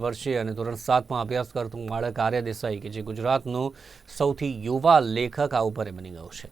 વર્ષીય અને ધોરણ સાતમાં અભ્યાસ કરતું બાળક આર્ય દેસાઈ કે જે ગુજરાતનું સૌથી યુવા લેખક આ ઉપરે બની ગયો છે.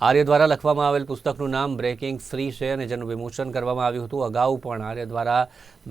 આર્ય દ્વારા લખવામાં આવેલ પુસ્તકનું નામ બ્રેકિંગ ફ્રી છે અને જેનું વિમોચન કરવામાં આવ્યું હતું. અગાઉ પણ આર્ય દ્વારા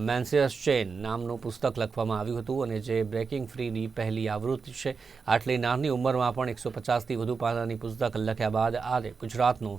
મેન્સિયસ ચેન નામનું પુસ્તક લખવામાં આવ્યું હતું અને જે બ્રેકિંગ ફ્રીની પહેલી આવૃત્તિ છે. આટલી નાની ઉંમરમાં પણ એકસો પચાસથી વધુ પાનાની પુસ્તક લખ્યા બાદ આર્ય ગુજરાતનો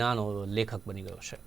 નાનો લેખક બની ગયો છે.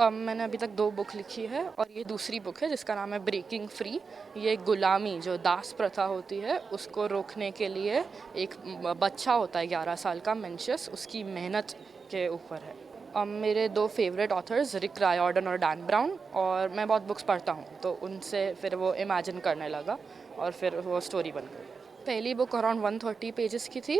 अब मैंने अभी तक दो बुक लिखी है और ये दूसरी बुक है जिसका नाम है ब्रेकिंग फ्री ये गुलामी, जो दास प्रथा होती है, उसको रोकने के लिए एक बच्चा होता है ग्यारह साल का मेंशियस उसकी मेहनत के ऊपर है। अब मेरे दो फेवरेट ऑथर्स रिक रायॉर्डन और डैन ब्राउन और मैं बहुत बुक्स पढ़ता हूँ तो उनसे फिर वो इमेजिन करने लगा और फिर वो स्टोरी बन गई। पहली बुक अराउंड 130 पेजेस की थी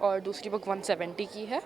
और दूसरी बुक 170 की है।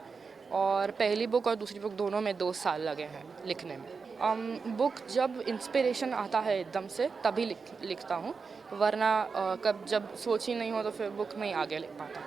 और पहली बुक और दूसरी बुक दोनों में दो साल लगे हैं लिखने में um, बुक जब इंस्पिरेशन आता है एकदम से तभी लिख लिखता हूँ वरना अ, कब जब सोच ही नहीं हो तो फिर बुक नहीं आगे लिख पाता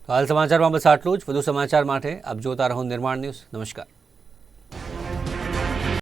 તો હાલ સમાચારમાં બસ આટલું જ વધુ સમાચાર માટે આપ જોતા રહો નિર્માણ ન્યૂઝ નમસ્કાર